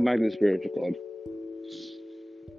Welcome back to the Spiritual Club.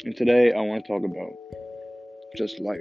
And today I want to talk about just life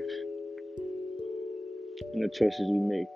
and the choices you make.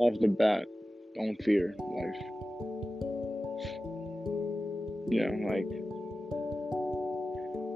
Off the bat, don't fear life. You know, like,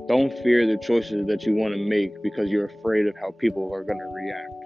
don't fear the choices that you want to make because you're afraid of how people are going to react.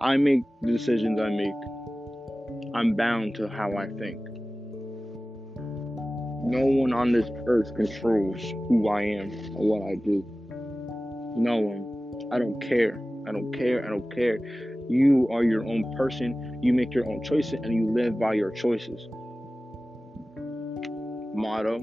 I make the decisions I make. I'm bound to how I think. No one on this earth controls who I am or what I do. No one. I don't care. I don't care. I don't care. You are your own person. You make your own choices and you live by your choices. Motto.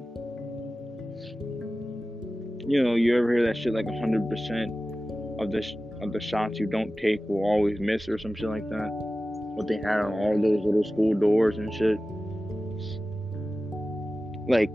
You know, you ever hear that shit like 100% of this of the shots you don't take will always miss or some shit like that. What they had on all those little school doors and shit. Like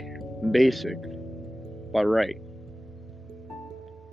basic, but right.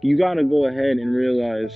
You gotta go ahead and realize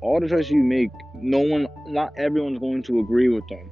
all the choices you make, no one, not everyone's going to agree with them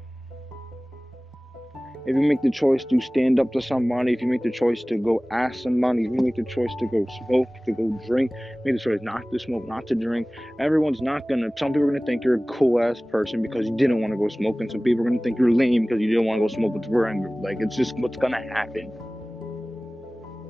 if you make the choice to stand up to somebody, if you make the choice to go ask somebody, if you make the choice to go smoke, to go drink, make the choice not to smoke, not to drink, everyone's not gonna. Some people are gonna think you're a cool ass person because you didn't want to go smoke, and some people are gonna think you're lame because you didn't want to go smoke with the friend Like it's just what's gonna happen.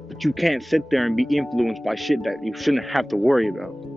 But you can't sit there and be influenced by shit that you shouldn't have to worry about.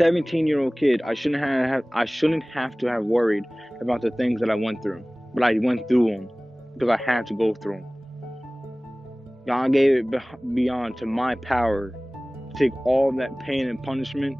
17 year old kid, I shouldn't have I shouldn't have to have worried about the things that I went through, but I went through them because I had to go through them. God gave it beyond to my power to take all that pain and punishment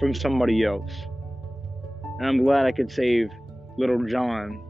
from somebody else. And I'm glad I could save little John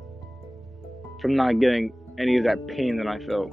from not getting any of that pain that I felt.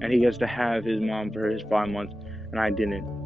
And he gets to have his mom for his five months, and I didn't.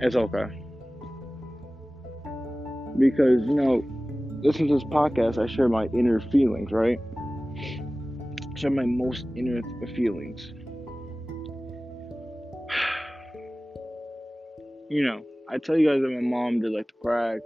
It's okay. Because, you know, listening to this podcast, I share my inner feelings, right? I share my most inner feelings. you know, I tell you guys that my mom did like the crack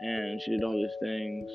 and she did all these things.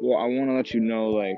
Well, I want to let you know, like,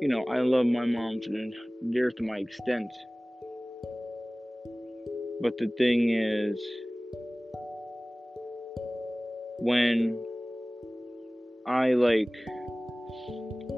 you know, I love my mom to the dearest to my extent. But the thing is, when I like,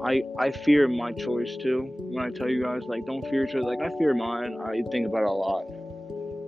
I I fear my choice too. When I tell you guys like, don't fear your choice, like I fear mine. I think about it a lot.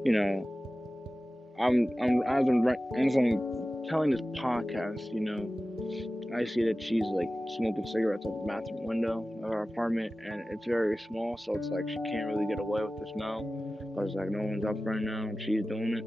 You know, I'm I'm as I'm as I'm telling this podcast, you know, I see that she's like smoking cigarettes at the bathroom window of our apartment, and it's very small, so it's like she can't really get away with the smell because like no one's up right now and she's doing it.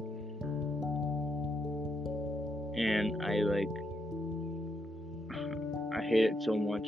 And I like, I hate it so much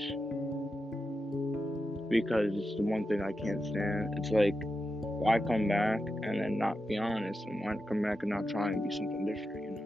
because it's the one thing I can't stand. It's like, why come back and then not be honest, and why come back and not try and be something different, you know?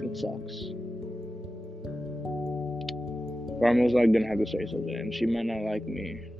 It sucks. But I'm most likely gonna have to say something, and she might not like me.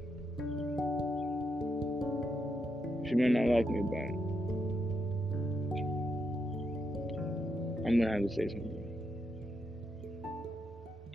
She might not like me, but I'm gonna have to say something.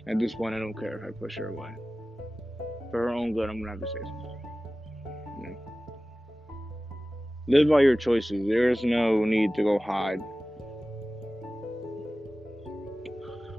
At this point, I don't care if I push her away. For her own good, I'm gonna have to say something. Live by your choices. There is no need to go hide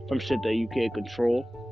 from shit that you can't control.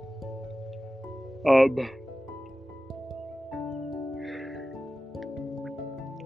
Um,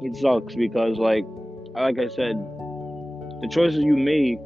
it sucks because, like, like I said, the choices you make,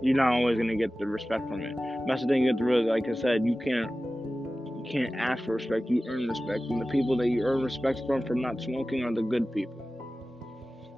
you're not always gonna get the respect from it. That's the thing you have to realize. Like I said, you can't you can't ask for respect. You earn respect, and the people that you earn respect from from not smoking are the good people.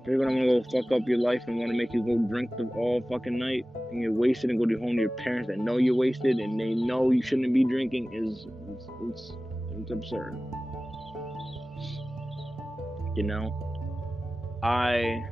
They're gonna wanna go fuck up your life and wanna make you go drink the all fucking night and you're wasted and go to home to your parents that know you're wasted and they know you shouldn't be drinking is it's, it's, it's absurd. You know, I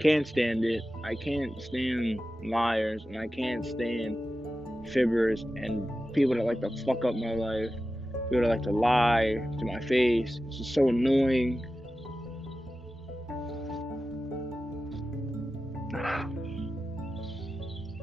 can't stand it. I can't stand liars and I can't stand fibbers and people that like to fuck up my life People that like to lie to my face. It's just so annoying.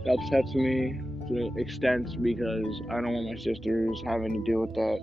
Upsets me to an extent because I don't want my sisters having to deal with that.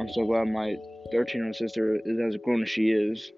I'm so glad my 13 year old sister is as grown as she is.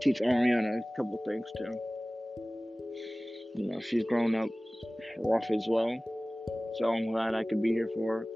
Teach Ariana a couple things too. You know, she's grown up rough as well. So I'm glad I could be here for her.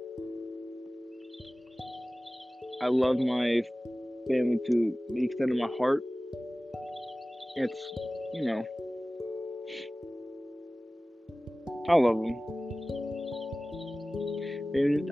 I love my family to the extent of my heart. It's, you know, I love them.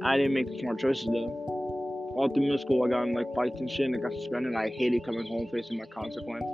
I didn't make the smart choices though. All through middle school, I got in like fights and shit, and I got suspended. I hated coming home facing my consequence.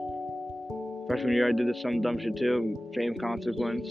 Freshman year, I did some dumb shit too, same consequence.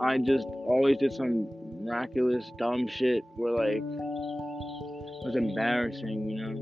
I just always did some miraculous dumb shit where like it was embarrassing, you know.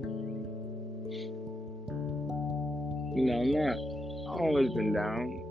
You know, I'm not. I've always been down.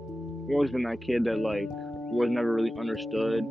I've always been that kid that like was never really understood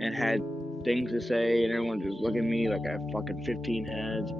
and had things to say, and everyone just look at me like I have fucking 15 heads.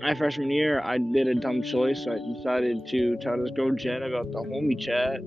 My freshman year, I did a dumb choice. So I decided to tell this girl Jen about the homie chat,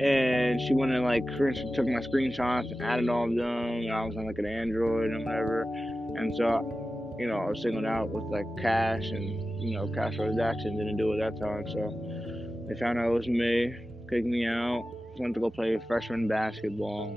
and she went and like took my screenshots, added all of them. And I was on like an Android and whatever, and so you know I was singled out with like cash and you know cash transaction didn't do it that time. So they found out it was me, kicked me out, went to go play freshman basketball.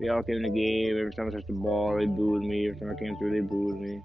They all came in the game. Every time I touched the ball, they booed me. Every time I came through, they booed me.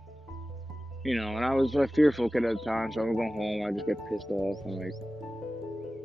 You know, and I was a fearful kid at the time, so I would go home. I just get pissed off and like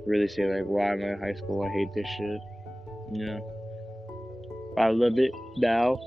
really say like, why am I in high school? I hate this shit. You know, I love it now.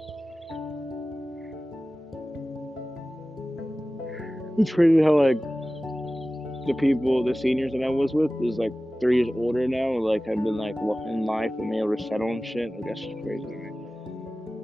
It's crazy how like the people, the seniors that I was with, is like three years older now, like I've been like in life and being able to settle and shit. Like that's just crazy.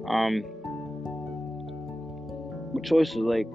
Um, but choices like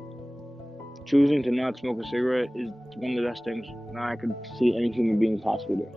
choosing to not smoke a cigarette is one of the best things Now I could see any human being possibly do.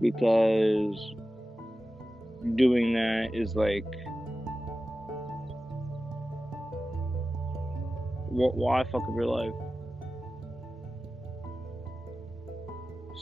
Because doing that is like why fuck up your life?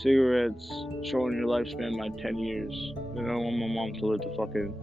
Cigarettes shorten your lifespan by 10 years. And I want my mom to live to fucking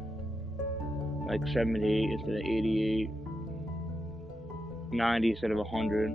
like 78 instead of 88, 90 instead of 100.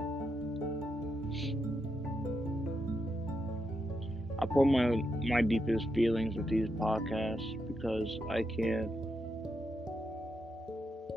I put my my deepest feelings with these podcasts because I can't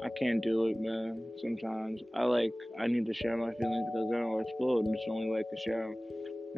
I can't do it, man. Sometimes I like I need to share my feelings because then I'll explode. And it's the only like to share them.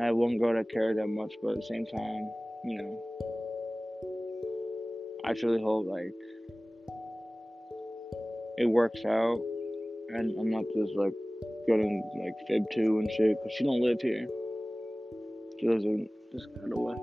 I won't go to care that much, but at the same time, you know, I truly hope like it works out, and I'm not just like getting like fib two and shit because she don't live here. She lives in this kind of way,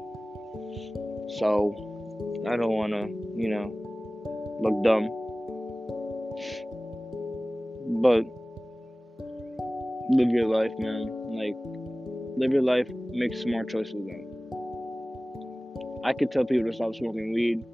so I don't want to, you know, look dumb, but live your life, man. Like live your life, make smart choices then. I could tell people to stop smoking weed.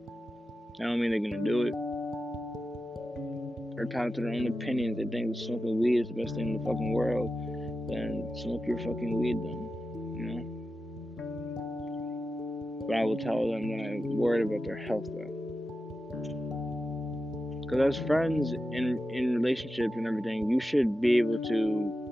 I don't mean they're gonna do it. They're entitled to their own opinions. They think smoking weed is the best thing in the fucking world. Then smoke your fucking weed then, you know? But I will tell them that I'm worried about their health though. Because as friends in in relationships and everything, you should be able to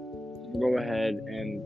go ahead and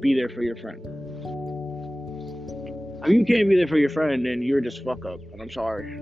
be there for your friend. If you can't be there for your friend, then you're just fuck up. And I'm sorry.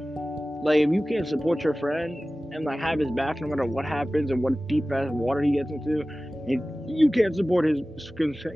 Like if you can't support your friend and like have his back no matter what happens and what deep ass water he gets into, and you can't support his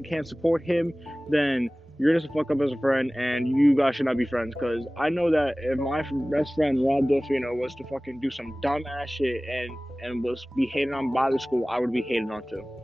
can't support him, then you're just a fuck up as a friend, and you guys should not be friends. Cause I know that if my best friend Rob Delfino was to fucking do some dumb ass shit and and was be hated on by the school, I would be hated on too.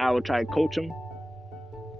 I would try to coach him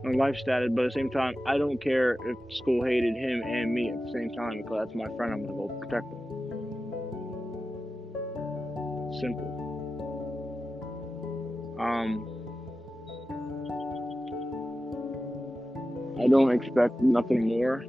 on life status, but at the same time, I don't care if school hated him and me at the same time because that's my friend. I'm gonna go protect him. Simple. Um, I don't expect nothing more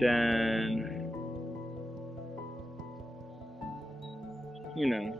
than you know,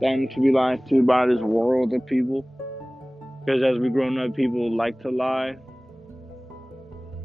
them to be lied to by this world of people. Because as we grown up, people like to lie.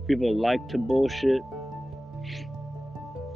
People like to bullshit.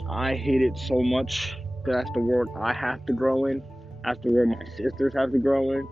I hate it so much. That's the world I have to grow in. That's the world my sisters have to grow in.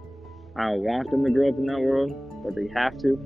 I don't want them to grow up in that world, but they have to,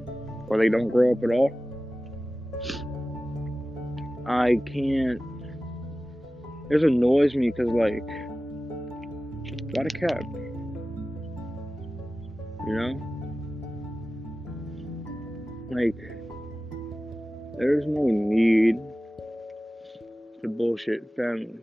or they don't grow up at all. I can't. This annoys me because, like, got a cab. You know? Like, there's no need to bullshit family.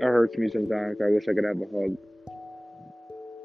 It hurts me sometimes. I wish I could have a hug.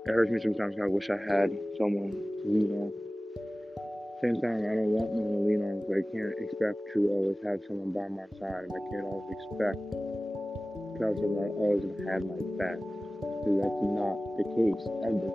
It hurts me sometimes. I wish I had someone to lean on. Same time, I don't want no one to lean on, I can't expect to always have someone by my side. And I can't always expect have someone always gonna have my back. Because that's not the case ever.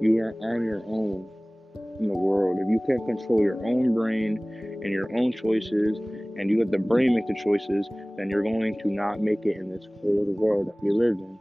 You are on your own in the world. If you can't control your own brain and your own choices, and you let the brain make the choices, then you're going to not make it in this whole world that we live in.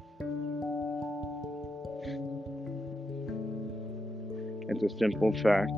It's a simple fact.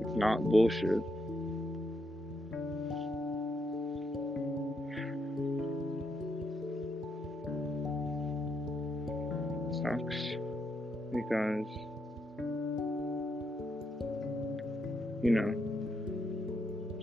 It's not bullshit. Because you know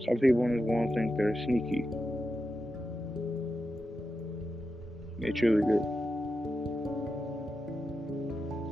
some people in this world think they're sneaky. They truly does.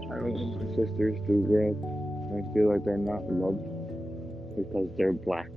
I don't want my sisters through world and feel like they're not loved because they're black.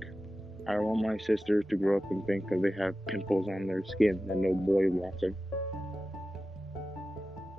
I don't want my sisters to grow up and think that they have pimples on their skin that no boy wants them.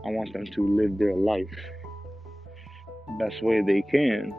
I want them to live their life best way they can.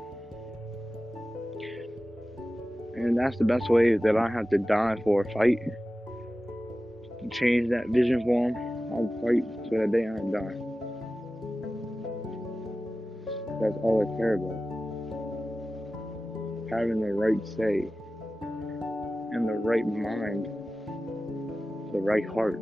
And that's the best way that I have to die for a fight. Change that vision for them, I'll fight to the day I die. That's all I care about. Having the right say and the right mind, the right heart.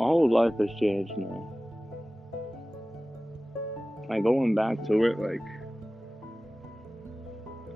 My whole life has changed now. Like going back to it, like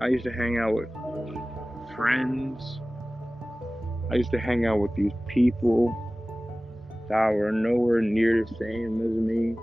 I used to hang out with friends. I used to hang out with these people that were nowhere near the same as me.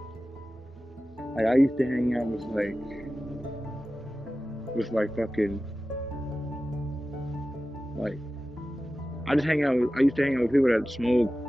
Like I used to hang out with like with like fucking like I just hang out with I used to hang out with people that smoke,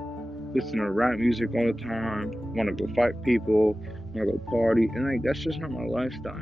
listen to rap music all the time, wanna go fight people, wanna go party, and like that's just not my lifestyle.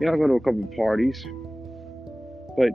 Yeah, I go to a couple parties, but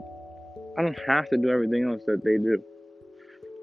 I don't have to do everything else that they do.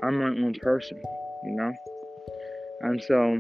I'm my own person, you know? And so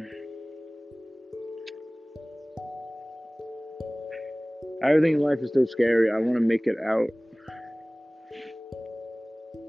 everything in life is so scary. I want to make it out.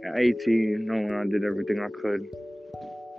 At 18, knowing I did everything I could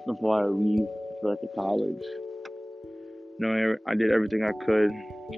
before I leave for like a college. Knowing I did everything I could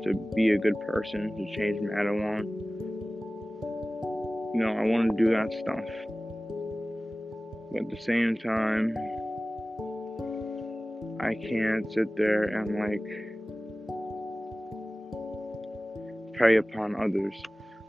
to be a good person, to change Madawan. You know, I want to do that stuff. But at the same time, I can't sit there and like prey upon others.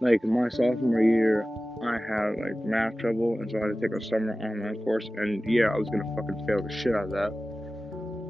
Like my sophomore year, I had like math trouble, and so I had to take a summer online course. And yeah, I was gonna fucking fail the shit out of that.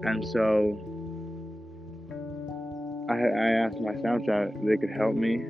And so I I asked my Snapchat if they could help me.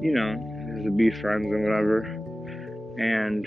You know, to be friends and whatever. And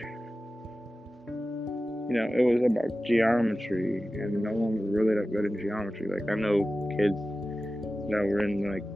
you know, it was about geometry, and no one was really that good in geometry. Like, I know kids that were in, like,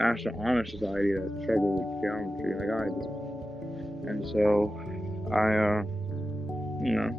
National Honor Society that struggle with geometry, like I do. And so, I, uh, you know,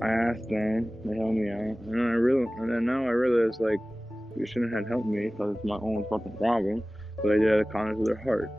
I asked them, they helped me out, and then I really, and then now I realize, like, you shouldn't have helped me because it's my own fucking problem, but they did out of the kindness of their heart.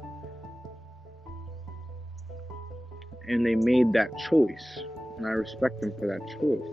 and they made that choice, and I respect them for that choice.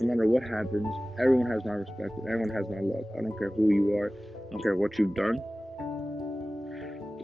no matter what happens, everyone has my respect. Everyone has my love. I don't care who you are. Don't care what you've done.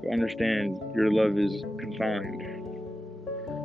So understand your love is confined.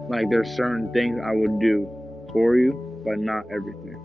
Like there's certain things I would do for you, but not everything.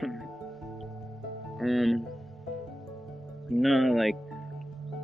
um, no, like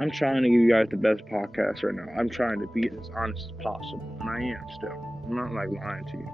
I'm trying to give you guys the best podcast right now. I'm trying to be as honest as possible, and I am still. I'm not like lying to you.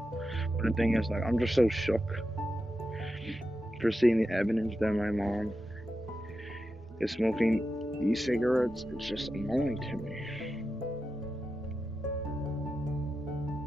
But the thing is, like, I'm just so shook for seeing the evidence that my mom is smoking e-cigarettes. It's just annoying to me.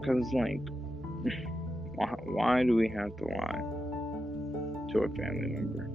Cause like, why, why do we have to lie to a family member?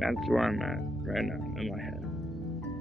That's where I'm at right now in my head.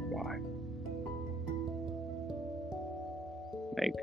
Why? Like,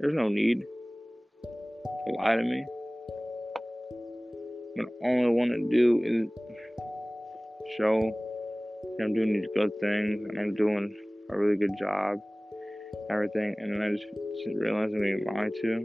there's no need to lie to me. But all I want to do is show that I'm doing these good things and I'm doing a really good job, everything, and then I just, just realized I'm being lied to.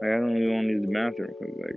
Like, I don't even want to use the bathroom because, like,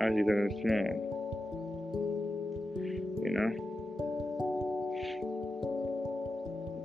as you gonna smell, you know?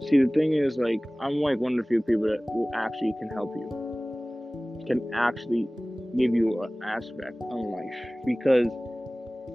See, the thing is, like, I'm like one of the few people that will actually can help you can actually give you an aspect on life. Because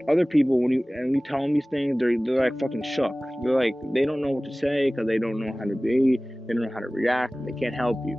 other people when you and we tell them these things they're, they're like fucking shook they're like they don't know what to say because they don't know how to be they don't know how to react they can't help you.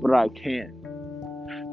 But i can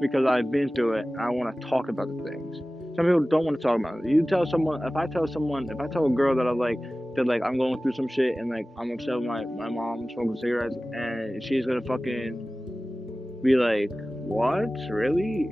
because i've been through it i want to talk about the things some people don't want to talk about it you tell someone if i tell someone if i tell a girl that i like that like I'm going through some shit and like I'm upset with my, my mom smoking cigarettes and she's gonna fucking be like, What? Really?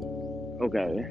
Okay.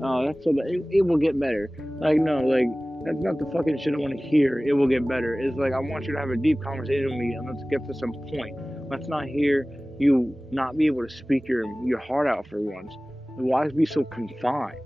Oh, that's so bad. It, it will get better. Like, no, like, that's not the fucking shit I want to hear. It will get better. It's like, I want you to have a deep conversation with me and let's get to some point. Let's not hear you not be able to speak your, your heart out for once. Why be so confined?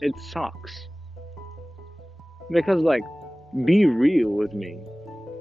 It sucks. Because, like, be real with me.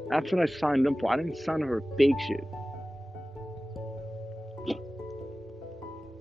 That's what I signed up for. I didn't sign up for fake shit.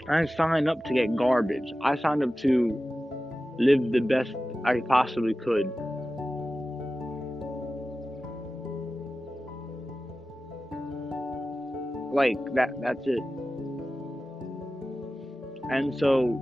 I didn't sign up to get garbage. I signed up to live the best I possibly could. Like that that's it. And so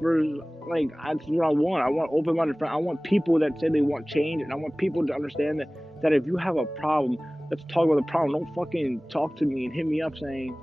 for like that's what I want. I want open-minded friends. I want people that say they want change, and I want people to understand that that if you have a problem, let's talk about the problem. Don't fucking talk to me and hit me up saying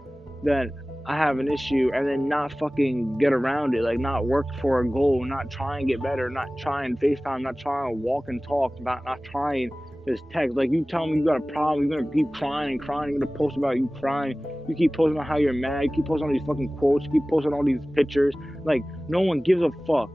that I have an issue and then not fucking get around it. Like not work for a goal, not try and get better, not try and FaceTime, not try and walk and talk, not not trying this text. Like you tell me you got a problem, you're gonna keep crying and crying, you're gonna post about you crying, you keep posting about how you're mad, you keep posting all these fucking quotes, you keep posting all these pictures. Like no one gives a fuck.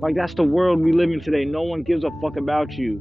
Like that's the world we live in today. No one gives a fuck about you.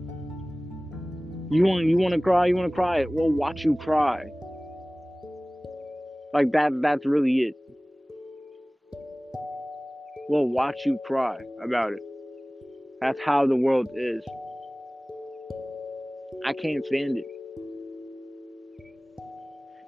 You want you want to cry, you want to cry. Well, watch you cry. Like that that's really it. We'll watch you cry about it. That's how the world is. I can't stand it.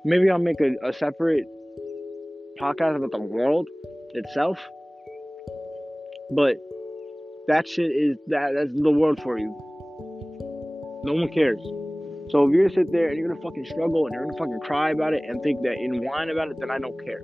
Maybe I'll make a, a separate podcast about the world itself. But that shit is that that's the world for you. No one cares. So if you're gonna sit there and you're gonna fucking struggle and you're gonna fucking cry about it and think that and whine about it, then I don't care.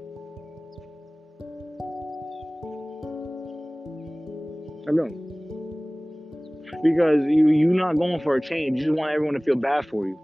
I don't. Because you you're not going for a change. You just want everyone to feel bad for you.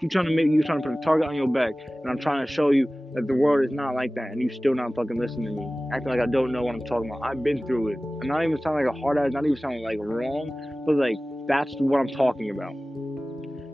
You trying to make you trying to put a target on your back, and I'm trying to show you that the world is not like that, and you still not fucking listening to me, acting like I don't know what I'm talking about. I've been through it. I'm not even sounding like a hard ass, not even sounding like wrong, but like that's what I'm talking about.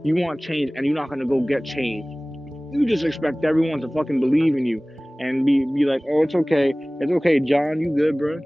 You want change, and you're not gonna go get change. You just expect everyone to fucking believe in you and be be like, oh, it's okay, it's okay, John, you good, bro?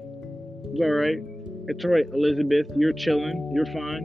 It's all right. It's all right, Elizabeth. You're chilling. You're fine.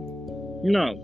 No,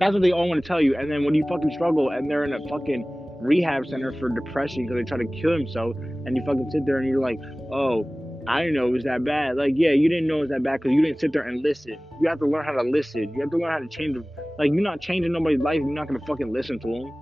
That's what they all want to tell you. And then when you fucking struggle and they're in a fucking rehab center for depression because they try to kill themselves, and you fucking sit there and you're like, oh, I didn't know it was that bad. Like, yeah, you didn't know it was that bad because you didn't sit there and listen. You have to learn how to listen. You have to learn how to change. Like, you're not changing nobody's life. You're not gonna fucking listen to them.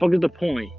Fuck is the point?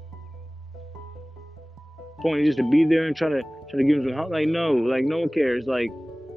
Point is just to be there and try to try to give them some help. Like, no, like no one cares. Like,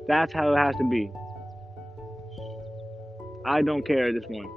that's how it has to be. I don't care at this point.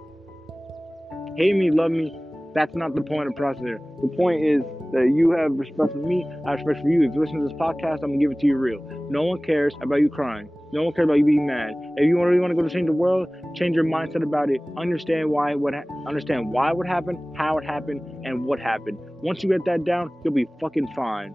Hate me, love me. That's not the point of process there. The point is that you have respect for me, I respect for you. If you listen to this podcast, I'm gonna give it to you real. No one cares about you crying. No one cares about you being mad. If you really want to go to change the world, change your mindset about it. Understand why what ha- understand why what happened, how it happened, and what happened. Once you get that down, you'll be fucking fine.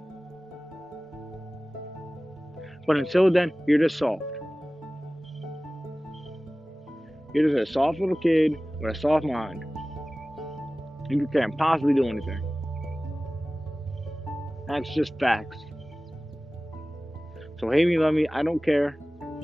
But until then, you're just soft. You're just a soft little kid with a soft mind. You can't possibly do anything. That's just facts. So hate me, love me, I don't care.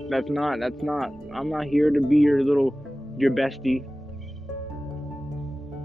That's not, that's not, I'm not here to be your little, your bestie.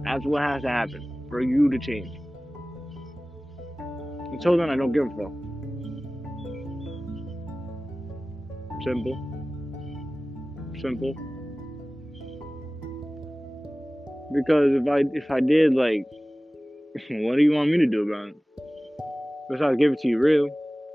That's what has to happen for you to change. Until then, I don't give a fuck. Simple. Simple. Because if I if I did like, what do you want me to do about it? Besides, give it to you real.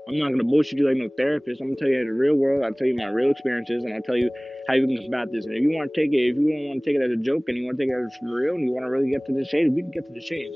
I'm not gonna bullshit you like no therapist. I'm gonna tell you the real world. I'll tell you my real experiences, and I'll tell you how you can combat this. And if you want to take it, if you don't want to take it as a joke, and you want to take it as real, and you want to really get to the change, we can get to the change.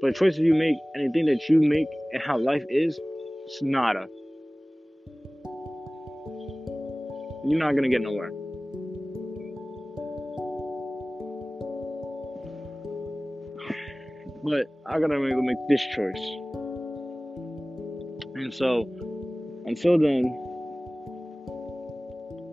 But choices you make, anything that you make, and how life is, it's nada. You're not gonna get nowhere. But I gotta make, make this choice. And so, until then,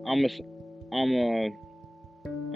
I'm a, I'm a,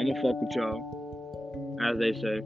I'm a fuck with y'all, as they say.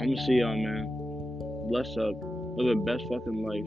I'm gonna see y'all, man. Bless up. Live a best fucking life.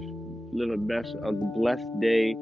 Live a best, a blessed day.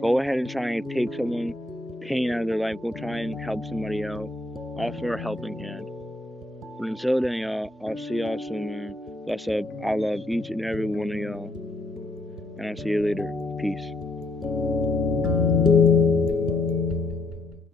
Go ahead and try and take someone pain out of their life. Go try and help somebody out. Offer a helping hand. But until then, y'all, I'll see y'all soon, man. Bless up. I love each and every one of y'all. And I'll see you later. Peace.